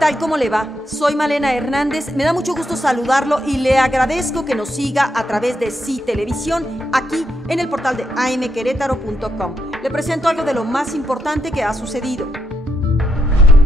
tal? ¿Cómo le va? Soy Malena Hernández, me da mucho gusto saludarlo y le agradezco que nos siga a través de Sí Televisión aquí en el portal de amquerétaro.com. Le presento algo de lo más importante que ha sucedido.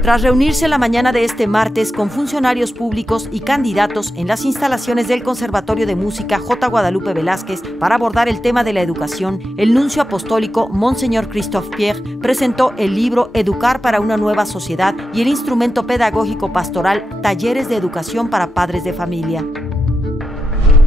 Tras reunirse la mañana de este martes con funcionarios públicos y candidatos en las instalaciones del Conservatorio de Música J. Guadalupe Velázquez para abordar el tema de la educación, el nuncio apostólico Monseñor Christophe Pierre presentó el libro Educar para una nueva sociedad y el instrumento pedagógico pastoral Talleres de Educación para Padres de Familia.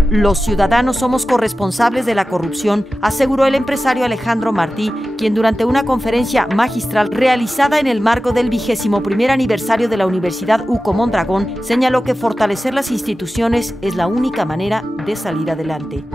Los ciudadanos somos corresponsables de la corrupción, aseguró el empresario Alejandro Martí, quien durante una conferencia magistral realizada en el marco del vigésimo primer aniversario de la Universidad UCO Mondragón, señaló que fortalecer las instituciones es la única manera de salir adelante.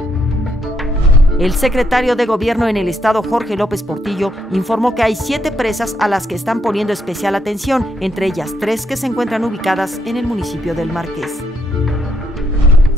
El secretario de Gobierno en el Estado, Jorge López Portillo, informó que hay siete presas a las que están poniendo especial atención, entre ellas tres que se encuentran ubicadas en el municipio del Marqués.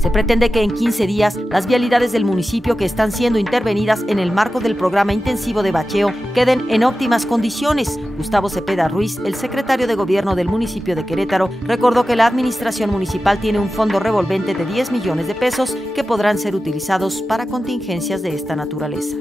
Se pretende que en 15 días las vialidades del municipio que están siendo intervenidas en el marco del programa intensivo de bacheo queden en óptimas condiciones. Gustavo Cepeda Ruiz, el secretario de gobierno del municipio de Querétaro, recordó que la administración municipal tiene un fondo revolvente de 10 millones de pesos que podrán ser utilizados para contingencias de esta naturaleza.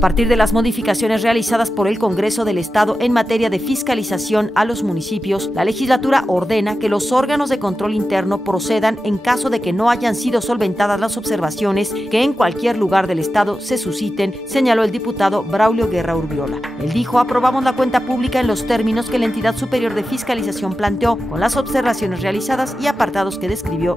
A partir de las modificaciones realizadas por el Congreso del Estado en materia de fiscalización a los municipios, la legislatura ordena que los órganos de control interno procedan en caso de que no hayan sido solventadas las observaciones que en cualquier lugar del Estado se susciten, señaló el diputado Braulio Guerra Urbiola. Él dijo, aprobamos la cuenta pública en los términos que la entidad superior de fiscalización planteó, con las observaciones realizadas y apartados que describió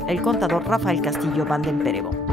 el contador Rafael Castillo Vandenperebo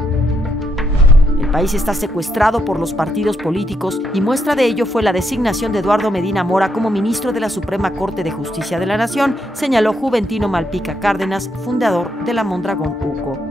país está secuestrado por los partidos políticos y muestra de ello fue la designación de Eduardo Medina Mora como ministro de la Suprema Corte de Justicia de la Nación, señaló Juventino Malpica Cárdenas, fundador de la Mondragón UCO.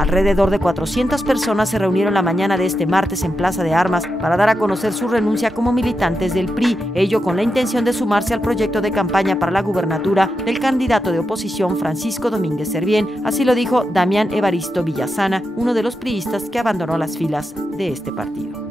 Alrededor de 400 personas se reunieron la mañana de este martes en Plaza de Armas para dar a conocer su renuncia como militantes del PRI, ello con la intención de sumarse al proyecto de campaña para la gubernatura del candidato de oposición Francisco Domínguez Servién, así lo dijo Damián Evaristo Villasana, uno de los priistas que abandonó las filas de este partido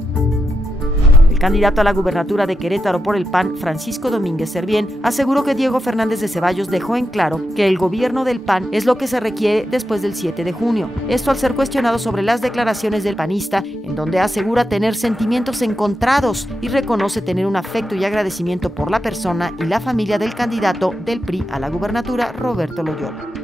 candidato a la gubernatura de Querétaro por el PAN, Francisco Domínguez Servién, aseguró que Diego Fernández de Ceballos dejó en claro que el gobierno del PAN es lo que se requiere después del 7 de junio. Esto al ser cuestionado sobre las declaraciones del panista, en donde asegura tener sentimientos encontrados y reconoce tener un afecto y agradecimiento por la persona y la familia del candidato del PRI a la gubernatura, Roberto Loyola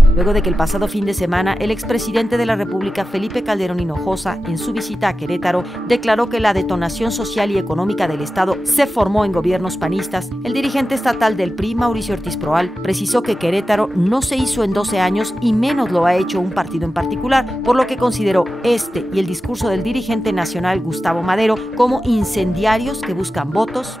luego de que el pasado fin de semana el expresidente de la República, Felipe Calderón Hinojosa, en su visita a Querétaro, declaró que la detonación social y económica del Estado se formó en gobiernos panistas, el dirigente estatal del PRI, Mauricio Ortiz Proal, precisó que Querétaro no se hizo en 12 años y menos lo ha hecho un partido en particular, por lo que consideró este y el discurso del dirigente nacional Gustavo Madero como incendiarios que buscan votos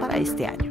para este año.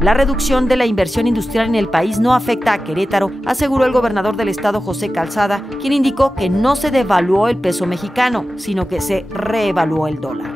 La reducción de la inversión industrial en el país no afecta a Querétaro, aseguró el gobernador del estado José Calzada, quien indicó que no se devaluó el peso mexicano, sino que se reevaluó el dólar.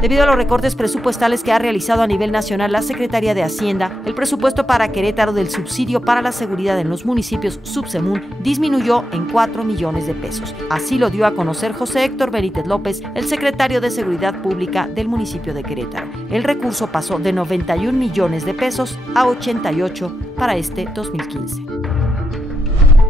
Debido a los recortes presupuestales que ha realizado a nivel nacional la Secretaría de Hacienda, el presupuesto para Querétaro del subsidio para la seguridad en los municipios Subsemun disminuyó en 4 millones de pesos. Así lo dio a conocer José Héctor Benítez López, el secretario de Seguridad Pública del municipio de Querétaro. El recurso pasó de 91 millones de pesos a 88 para este 2015.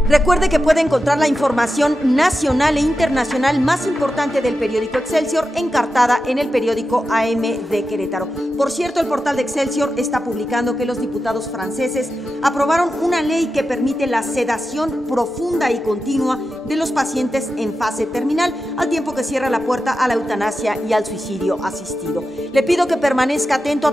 Recuerde que puede encontrar la información nacional e internacional más importante del periódico Excelsior encartada en el periódico AM de Querétaro. Por cierto, el portal de Excelsior está publicando que los diputados franceses aprobaron una ley que permite la sedación profunda y continua de los pacientes en fase terminal, al tiempo que cierra la puerta a la eutanasia y al suicidio asistido. Le pido que permanezca atento a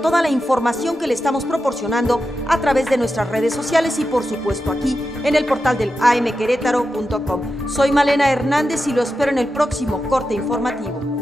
toda la información que le estamos proporcionando a través de nuestras redes sociales y por supuesto aquí en el portal del amquerétaro.com. Soy Malena Hernández y lo espero en el próximo corte informativo.